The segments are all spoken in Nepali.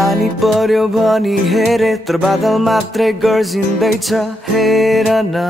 पानी पर्यो भनी हेरे तर बादल मात्रै गर्जिँदैछ हेर न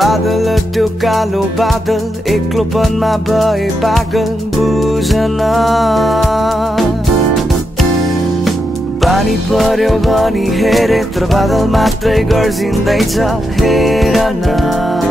बादल त्यो कालो बादल एक्लोपनमा भए पागल बुझन। पानी पर्यो भनी हेरे तर बादल मात्रै गर्जिँदैछ हेर न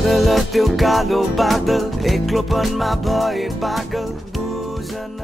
बादल त्यो कालो बादल एक्लोपनमा भए पागल बुझन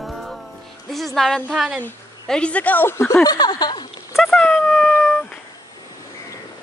This is Naranthan and ready to go.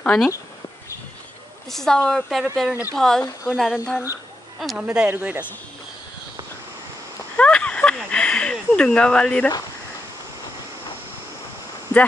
अनि This is our Pero Pero Nepal को Naranthan. Mm, हाम्रो दाइहरू गइरहेछ ढुङ्गा बालेर जा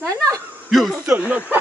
No. You still look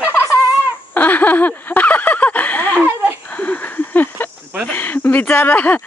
Bichara.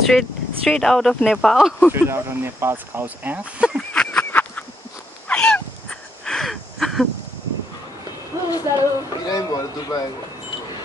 straight, straight out of Nepal. straight out of Nepal's house, eh?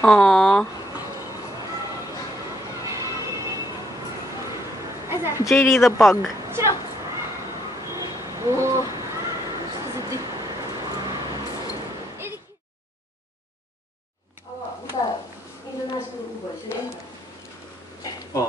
Aww. JD the bug. रुपियाँ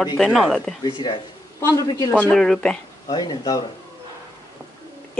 अट्दैन होला त्यो पन्ध्र रुपियाँ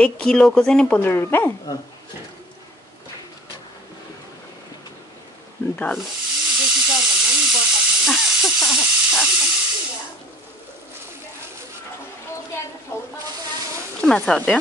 एक किलोको चाहिँ नि पन्ध्र रुपियाँ अँ। दाल के माछा हो त्यो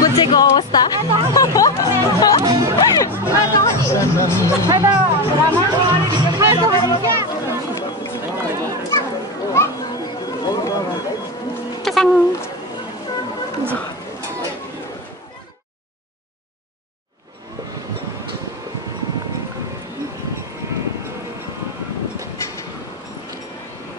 बुझेको अवस्था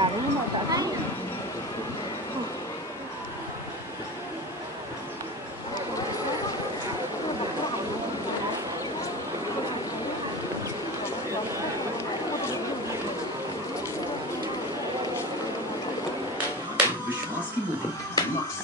हाँ।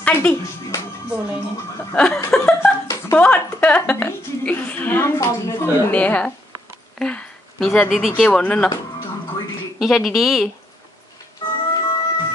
आंटी बोल ही नहीं व्हाट नेहा। निशा दीदी के भन्नु न। निशा दीदी।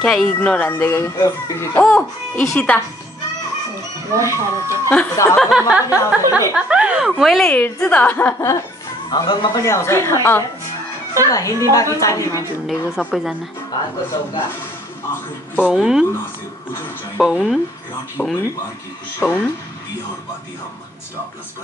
क्या इग्नोर हानिदिएको ओ इसिता मैले हेर्छु त। झुन्डेको सबैजना। पौन पौन पौन पौन।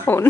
पौन।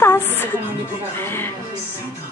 तास।